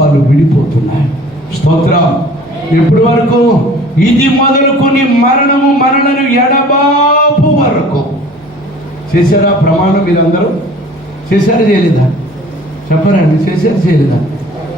కుటుంబాలు విడిపోతున్నాయి. స్తోత్రం. ఎప్పటి వరకు? ఇది మొదలుకొని మరణము మరణను ఎడబాపు వరకు. చేశారా ప్రమాణం మీరందరూ? చేశారా చేయలేదా? చెప్పరండి చేశారు చేయలేదా?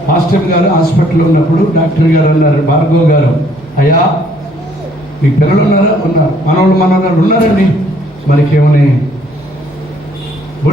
హాస్టల్ గారు హాస్పిటల్లో ఉన్నప్పుడు డాక్టర్ గారు అన్నారు భార్గవ్ గారు అయ్యా మీ పిల్లలు ఉన్నారా? ఉన్నారు. మనవాళ్ళు మనవాళ్ళు ఉన్నారండి. మనకేమని?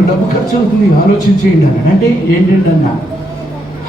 డబ్బు ఖర్చు అవుతుంది. ఆలోచించేయండి అంటే ఏంటండి అన్న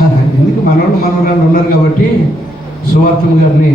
ఎందుకు మనోళ్ళు మనవరాళ్ళు ఉన్నారు కాబట్టి సువార్తం గారిని?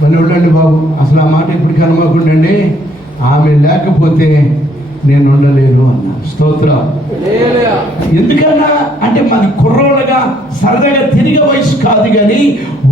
భలే ఉండండి బాబు అసలు ఆ మాట ఇప్పుడు కనుమకుండండి ఆమె లేకపోతే నేను ఉండలేను అన్న. స్తోత్రం. ఎందుకన్నా? అంటే మాది కుర్రోళ్ళగా సరదాగా తిరిగే వయసు కాదు కానీ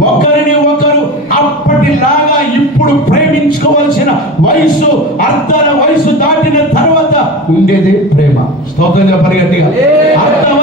ఒకరిని ఒకరు అప్పటిలాగా ఇప్పుడు ప్రేమించుకోవాల్సిన వయసు అర్ధన వయసు దాటిన తర్వాత ఉండేది ప్రేమ. స్తోత్రంగా పరిగట్టిగా గట్టిగా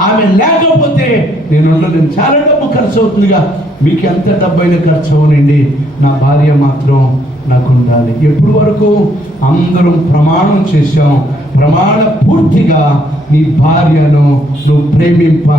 ఆమె లేకపోతే నేను ఉండలేను. చాలా డబ్బు ఖర్చు అవుతుందిగా. మీకు ఎంత డబ్బైనా ఖర్చు అవనండి నా భార్య మాత్రం నాకు ఉండాలి ఎప్పటి వరకు అందరం ప్రమాణం చేశాం. ప్రమాణ పూర్తిగా నీ భార్యను నువ్వు ప్రేమింప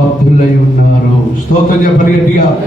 భక్తులై ఉన్నారు. స్తోత్రం చెప్పని గట్టిగా.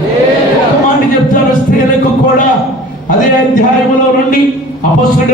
ఒక మాట స్త్రీలకు కూడా. అదే అధ్యాయంలో నుండి అపస్తుడ